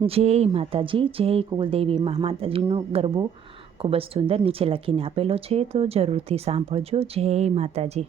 જય માતાજી, જય કુલદેવી મા માતાજીનો ગરબો ખૂબ જ સુંદર નીચે લખીને આપેલો છે, તો જરૂરથી સાંભળજો. જય માતાજી.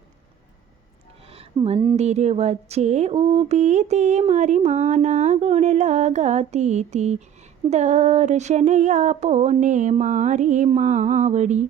મંદિર વચ્ચે ઊભી તી મારી માના ગુણ લગાતી તી. દર્શન આપો ને મારી માવડી.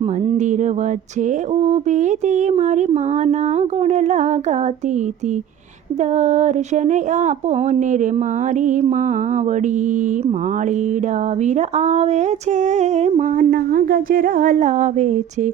મંદિર વચ્ચે ઊભી તી મારી માના ગુણ લગાતી તી. દર્શન આપો ને મારી માવડી. માળીડા વીર આવે છે, માના ગજરા લાવે છે.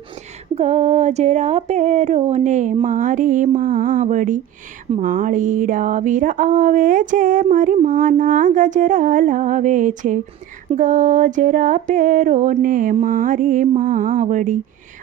ગજરા પહેરો ને મારી માવડી. માળીડા વીર આવે છે, મારી માના ગજરા લાવે છે. ગજરા પહેરો ને મારી માવડી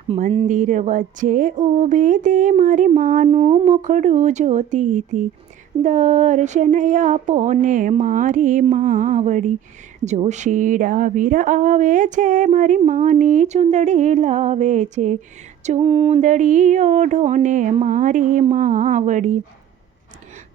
મંદિર વચ્ચે ઊભી તે મારી માનું મુખડું જોતી હતી દર્શન આપો ને મારી માવડી. જોશીડા વીર આવે છે, મારી માની ચૂંદડી લાવે છે. ચુંદડી ઓઢો ને મારી માવડી.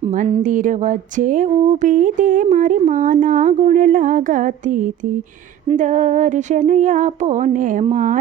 મંદિર વચ્ચે ઊભી તી મારી માના ગુણ લગાતી દર્શન આપો ને મારી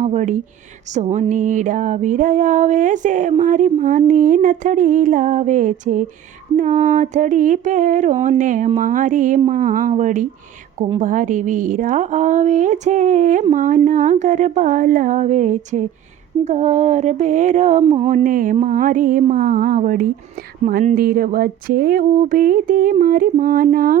માવડી સોનીડા આવે છે, મારી માની નથડી લાવે છે. નાથડી પહેરો ને મારી માવડી કુંભારી વીરા આવે છે, માના ગરબા લાવે છે. ગરબે રમો ને મારી માવડી મંદિર વચ્ચે ઊભી હતી મારી માના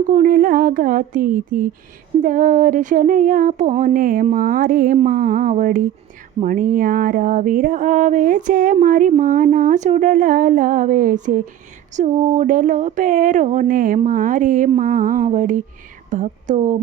ગુણ લગાતી હતી દર્શન આપો ને મારી માવડી મણિયારા વીર આવે છે, મારી માના સુડલા લાવે છે. સુડલો પહેરો ને મારી માવડી, ભક્તો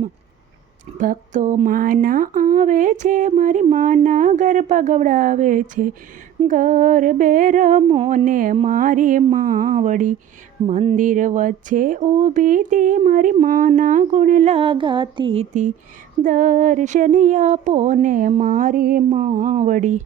ભક્તો માના આવે છે, મારી માના ગરબા ગવડાવે છે. ગરબે રમો ને મારી માવડી મંદિર વચ્ચે ઊભી તી મારી માના ગુણ લગાતી તી. દર્શન આપો ને મારી માવડી.